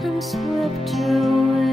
I'm swept away.